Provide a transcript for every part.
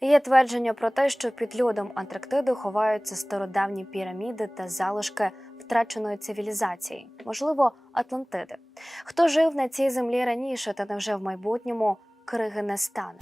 Є твердження про те, що під льодом Антарктиди ховаються стародавні піраміди та залишки втраченої цивілізації, можливо, Атлантиди. Хто жив на цій землі раніше та невже в майбутньому криги не стане?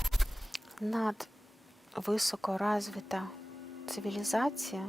Над високоразвита цивілізація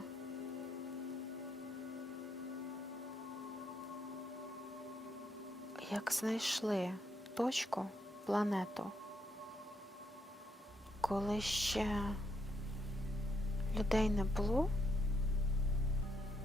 як знайшли точку, планету, коли ще людей не було,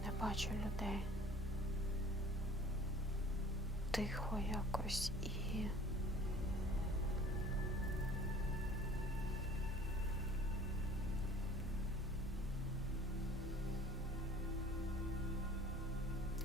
не бачу людей. Тихо якось і.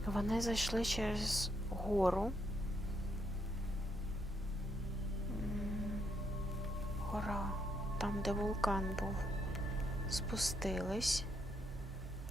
Вони зайшли через гору. Гора, там, де вулкан був, спустились,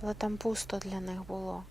але там пусто для них було.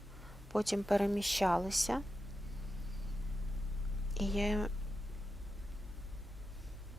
Потім переміщалися. І я...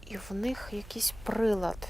І в них якийсь прилад,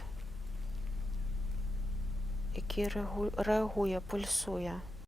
який реагує, пульсує.